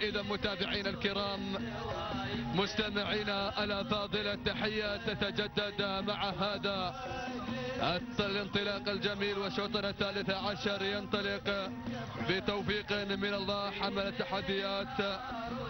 إذا متابعينا الكرام مستمعينا الأفاضل التحية تتجدد مع هذا الانطلاق الجميل وشوطنا الثالث عشر ينطلق بتوفيق من الله حمل التحديات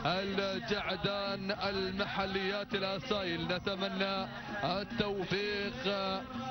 الجعدان المحليات الأصايل نتمنى التوفيق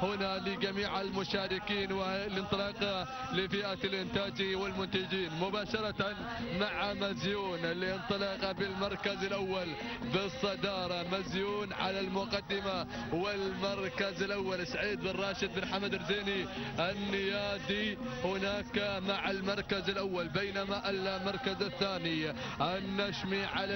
هنا لجميع المشاركين والانطلاق لفئة الإنتاج والمنتجين مباشرة مع مزيون الانطلاق بالمركز الأول بالصدارة مزيون على المقدمة والمركز الأول سعيد بن راشد بن حمد رزيني النيادي. هناك مع المركز الأول بينما المركز الثاني. النشمي على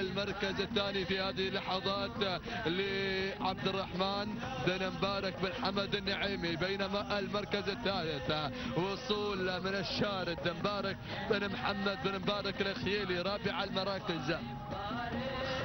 المركز الثاني في هذه اللحظات لعبد الرحمن بن مبارك بن حمد النعيمي. بينما المركز الثالث وصول من الشارد مبارك بن محمد بن مبارك الخييلي رابع المراكز.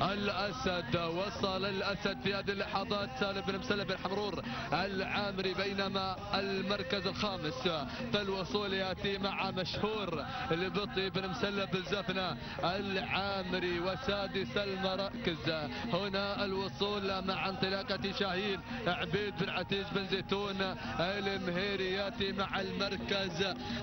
الأسد وصل الأسد في هذه اللحظات سالم بن مسلم بن حمرور العامري. بينما المركز الخامس. فالوصول يأتي مع مشهور لبطي بن مسلم بن زفنه العامري وسادس المراكز. هنا الوصول مع انطلاقة شاهين عبيد بن عتيج بن زيتون المهيري. يأتي مع المركز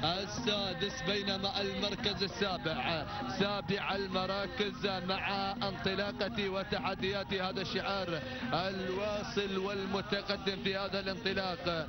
السادس بينما المركز السابع. سابع المراكز مع انطلاقة وتحديات هذا الشعار الواصل والمتقدم في هذا الانطلاق.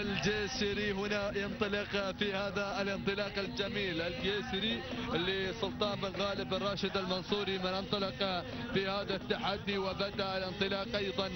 الجيسري هنا ينطلق في هذا الانطلاق الجميل. الجيسري لسلطان بن غالب بن راشد المنصوري من انطلق في هذا التحدي وبدأ الانطلاق أيضا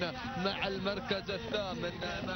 مع المركز الثامن. مع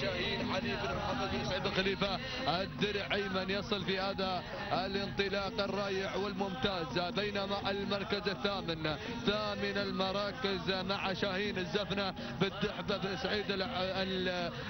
شاهين علي بن محمد بن سعيد الخليفه الدرعي من يصل في هذا الانطلاق الرائع والممتاز بينما المركز الثامن ثامن المراكز مع شاهين الزفنة بالدحبه بن سعيد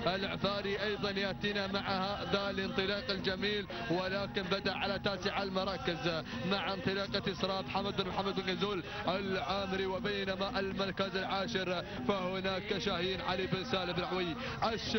العفاري أيضا يأتينا مع هذا الانطلاق الجميل ولكن بدأ على تاسع المراكز مع انطلاقة اسراء محمد بن محمد بن غزول العامري وبينما المركز العاشر فهناك شاهين علي بن سالم العوي.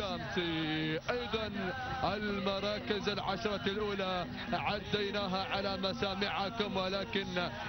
الشامسي أيضا المراكز العشرة الأولى عديناها على مسامعكم ولكن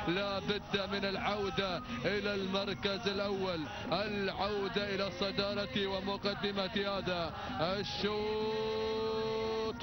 لا بد من العودة إلى المركز الأول العودة إلى الصداره ومقدمة هذا الشوط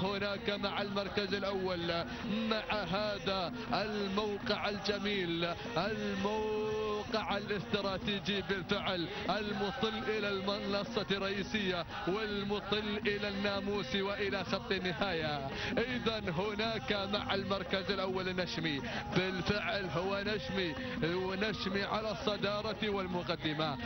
هناك مع المركز الأول مع هذا الموقع الجميل الموقع الاستراتيجي بالفعل المطل إلى المنصة الرئيسية والمطل إلى الناموس وإلى خط النهاية. إذا هناك مع المركز الأول النشمي بالفعل هو نشمي ونشمي على الصدارة والمقدمة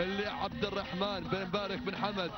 لعبد الرحمن بن مبارك بن حمد.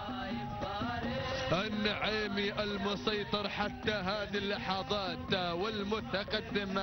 النعيمي المسيطر حتى هذه اللحظات والمتقدم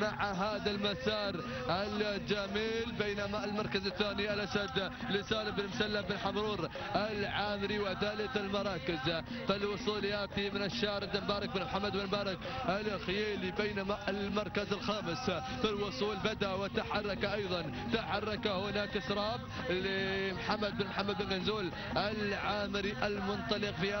مع هذا المسار الجميل بينما المركز الثاني الأسد لسالم بن مسلم بن حمرور العامري وثالث المراكز فالوصول يأتي من الشارد مبارك بن محمد بن مبارك الخييلي بينما المركز الخامس فالوصول بدأ وتحرك أيضا. تحرك هناك إسراف لمحمد بن محمد بن غنزول العامري المنطلق في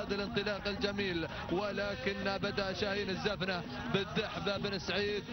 هذا الانطلاق الجميل ولكن بدا شاهين الزفنة بالدحبه بن سعيد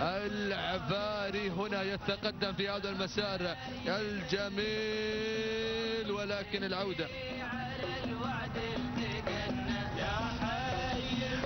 العفاري هنا يتقدم في هذا المسار. الجميل ولكن العودة.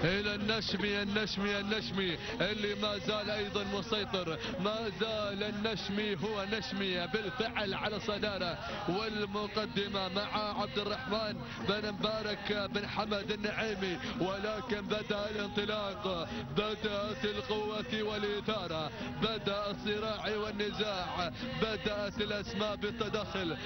إلى النشمي النشمي النشمي اللي ما زال أيضا مسيطر. ما زال النشمي هو نشمي بالفعل على صداره. والمقدمة مع عبد الرحمن بن مبارك بن حمد النعيمي. ولكن بدأ الانطلاق. بدأت القوة والإثارة. بدأ الصراع والنزاع. بدأت الأسماء بالتدخل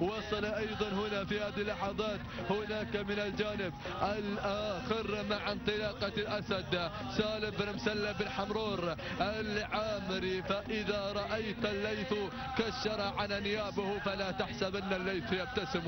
وصل أيضا هنا في هذه اللحظات هناك من الجانب الآخر مع انطلاقه الأسد سالم بن مسلم بن حمرور العامري فإذا رأيت الليث كشر عن انيابه فلا تحسبن الليث يبتسم.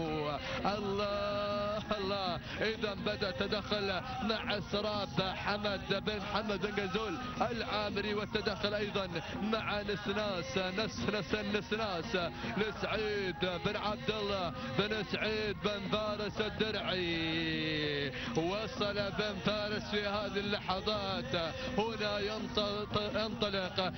الله! الله. إذا بدأ تدخل مع اسراف حمد بن حمد بن غزول العامري والتدخل أيضا مع نسناس نسنس النسناس لسعيد بن عبد الله بن سعيد بن فارس الدرعي. وصل بن فارس في هذه اللحظات. هنا ينطلق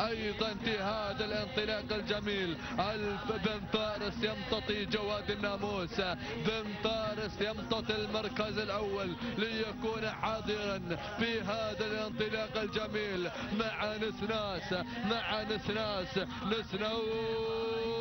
أيضا في هذا الانطلاق الجميل. بن فارس يمتطي جواد الناموس. بن فارس يمتطي المركز الأول ليكون حاضرا في هذا الانطلاق الجميل. مع نسناس مع نسناس نسناس.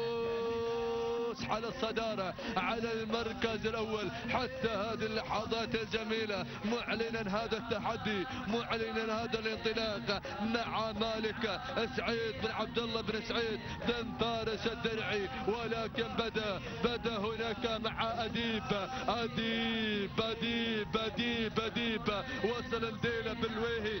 على الصدارة على المركز الأول. حتى هذه اللحظات الجميلة معلنا هذا التحدي معلنا هذا الانطلاق مع مالك سعيد بن عبد الله بن سعيد بن فارس الدرعي. ولكن بدأ بدأ هناك مع أديب أديب أديب أديب أديب. وصل نديله بالويهي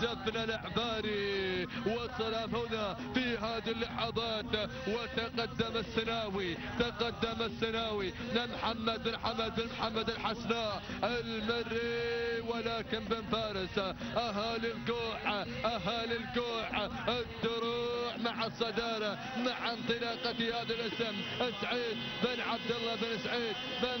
بالزفن العباري وصل هنا في هذه اللحظات. وتقدم السناوي تقدم السناوي محمد بن حمد بن محمد الحسناء. المري ولكن بن فارس. اهالي الكوع اهالي الكوع الدروع مع الصدارة مع انطلاقة هذا الاسم. سعيد بن عبد الله بن سعيد. بن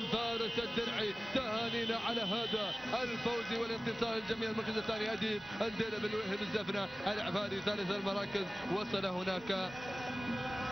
فارس الدرعي. تهانينا على هذا الفوز والانتصار الجميل المركز الثاني اديب انديله بالوهب الزفنه العفاري ثالث المراكز. وصل هناك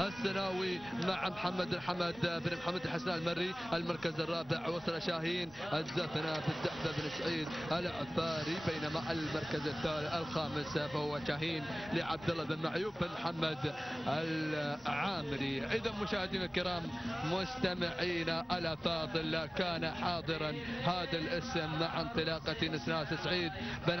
السناوي مع محمد الحمد بن محمد الحسناء المري. المركز الرابع وصل شاهين. الزفنة بالدحبة بن سعيد. العفاري بينما المركز الثالث الخامس فهو شاهين لعبد الله بن معيوب بن محمد العامري. إذا مشاهدينا الكرام مستمعين الافاضل كان حاضرا. هذا الاسم مع انطلاقة نسناس سعيد بن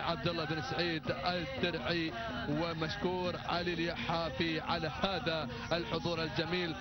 عبد الله بن سعيد الدرعي ومشكور علي اليحافي على هذا الحضور الجميل.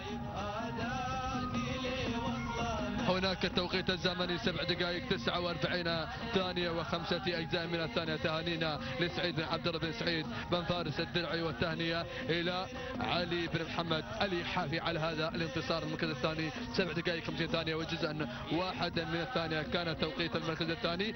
هناك التوقيت الزمني سبع دقائق 49 ثانية وخمسة أجزاء من الثانية تهانينا لسعيد بن عبد الله بن سعيد بن فارس الدرعي والتهنئة إلى علي بن محمد علي حافي على هذا الانتصار المركز الثاني. سبع دقائق 50 ثانية وجزءا واحدا من الثانية. كان توقيت المركز الثاني.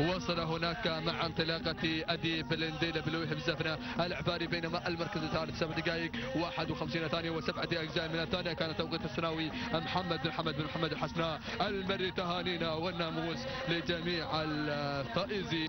وصل هناك مع انطلاقة أديب الانديل بلويه بزفنة العباري بينما المركز الثالث. سبع دقائق 51 ثانية وسبعة أجزاء من الثانية. كان توقيت الثانوي محمد بن محمد بن محمد الحسناء المري تهانينا والناموس لجميع الفائزين.